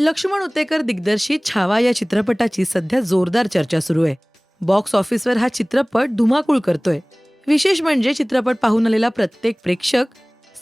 लक्ष्मण उतेकर दिग्दर्शित छावा या चित्रपटाची सध्या जोरदार चर्चा सुरू आहे. बॉक्स ऑफिसवर हा चित्रपट धुमाकूळ करतोय. विशेष म्हणजे चित्रपट पाहून आलेला प्रत्येक प्रेक्षक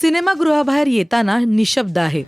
सिनेमागृहाबाहेर येताना निशब्द आहे.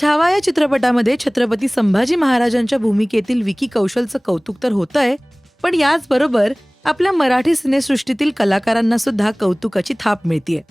छावा या चित्रपटामध्ये छत्रपती संभाजी महाराजांच्या भूमिकेतील विकी कौशलचं कौतुक तर होतंय पण याचबरोबर आपल्या मराठी सिनेसृष्टीतील कलाकारांना सुद्धा कौतुकाची थाप मिळतीये.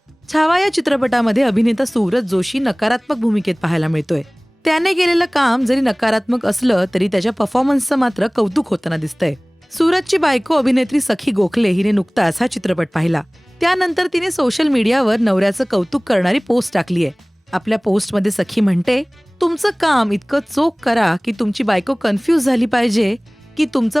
छावा या चित्रपटामध्ये अभिनेता सूरज जोशी नकारात्मक भूमिकेत पाहायला मिळतोय. त्याने केलेलं काम जरी नकारात्मक असलं तरी त्याच्या परफॉर्मन्सचं मात्र कौतुक होताना दिसतंय. सूरजची बायको अभिनेत्री सखी गोखले हिने नुकताच हा चित्रपट पाहिला. त्यानंतर तिने सोशल मीडियावर नवऱ्याचं कौतुक करणारी पोस्ट टाकली आहे आपल्या पोस्टमध्ये सखी म्हणते तुमचं काम इतकं चोख करा की तुमची बायको कन्फ्यूज झाली पाहिजे की तुमचं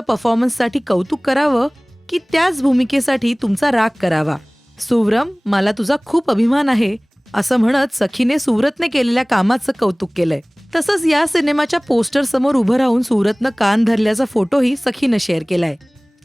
परफॉर्मन्ससाठी कौतुक करावं की त्याच भूमिकेसाठी तुमचा राग करावा. सुव्रम मला तुझा खूप अभिमान आहे असं म्हणत सखीने सुव्रतने केलेल्या कामाचं कौतुक केलंय. तसंच या सिनेमाच्या पोस्टर समोर उभं राहून सूरतनं कान धरल्याचा फोटोही सखीनं शेअर केलाय.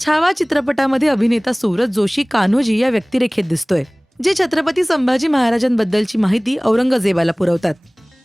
छावा चित्रपटामध्ये अभिनेता सूरज जोशी कान्होजी या व्यक्तिरेखेत दिसतोय जे छत्रपती संभाजी महाराजांबद्दलची माहिती औरंगजेबाला पुरवतात.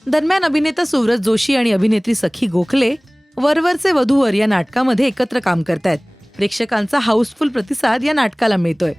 दरम्यान अभिनेता सूरज जोशी आणि अभिनेत्री सखी गोखले वरवरचे वधूवर या नाटकामध्ये एकत्र काम करतायत. प्रेक्षकांचा हाऊसफुल प्रतिसाद या नाटकाला मिळतोय.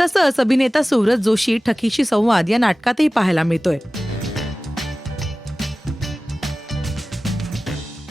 तसंच अभिनेता सूरज जोशी ठकीशी संवाद या नाटकातही पाहायला मिळतोय.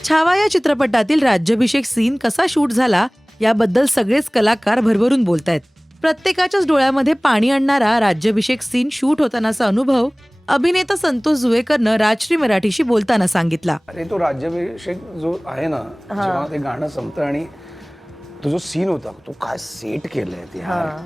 छावा या चित्रपटातील राज्याभिषेक सीन कसा शूट झाला याबद्दल सगळेच कलाकार भरभरून बोलतायत. प्रत्येकाच्याच डोळ्यामध्ये पाणी आणणारा राज्याभिषेक सीन शूट होतानाचा अनुभव अभिनेता संतोष जुवेकरनं राजश्री मराठीशी बोलताना सांगितला. अरे तो राज्याभिषेक जो आहे ना जेव्हा ते गाणं संपतं आणि तो जो सीन होता तो काय सेट केलंय ते यार.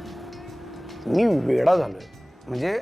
मी वेडा झालोय. म्हणजे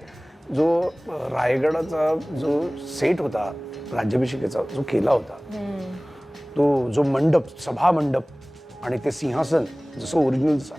जो अं, रायगडाचा जो सेट होता राज्याभिषेकाचा जो केला होता तो जो मंडप सभा मंडप आणि ते सिंहासन जसं ओरिजिनलचा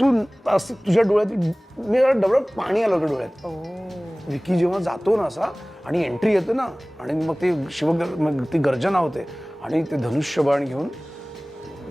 तू असं तुझ्या डोळ्यात मी डबडत पाणी आलं होतं डोळ्यात. विकी जेव्हा जातो ना असा आणि एंट्री येते ना आणि मग ते शिवगर मग ती गर्जना होते आणि ते धनुष्यबाण घेऊन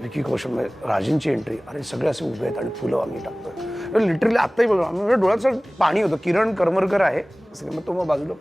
विकी कौशल म्हणजे राजेंची एंट्री अरे सगळे असे उभे आहेत आणि फुलं आम्ही टाकतोय. लिटरली आत्ताही बघा आम्ही डोळ्याचं पाणी होतं. किरण करमरकर आहे. असं मग तो मग बाजूला.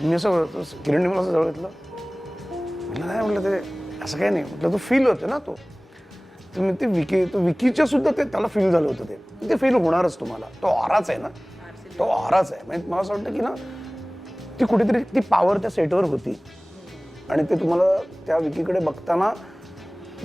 मी असं किरणने मला असं जवळ घेतलं. म्हटलं नाही म्हटलं ते असं काही नाही. म्हटलं तो फील होतं ना तो. तर मी ते विकी तो विकीच्या सुद्धा ते त्याला फील झालं होतं ते. ते फील होणारच तुम्हाला. तो आराच आहे ना. तो आराच आहे. म्हणजे मला असं वाटतं की ना ती कुठेतरी ती पॉवर त्या सेटवर होती. आणि ते तुम्हाला त्या विकीकडे बघताना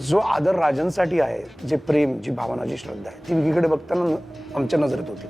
जो आदर राजांसाठी आहे जे प्रेम जी भावना जी श्रद्धा आहे ती विकीकडे बघताना आमच्या नजरेत होती.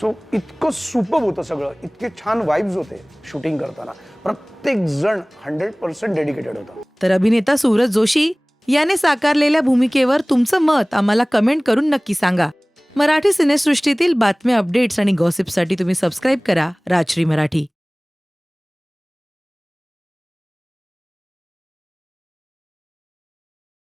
सो इतकं सुपब होतं सगळं. इतके छान वाईब्स होते शूटिंग करताना. प्रत्येक जण हंड्रेड पर्सेंट डेडिकेटेड होता. तर अभिनेता सूरज जोशी याने साकारलेल्या भूमिकेवर तुमचं मत आम्हाला कमेंट करून नक्की सांगा. मराठी सिनेसृष्टीतील बातम्या अपडेट्स आणि गॉसिपसाठी तुम्ही सबस्क्राईब करा राजश्री मराठी.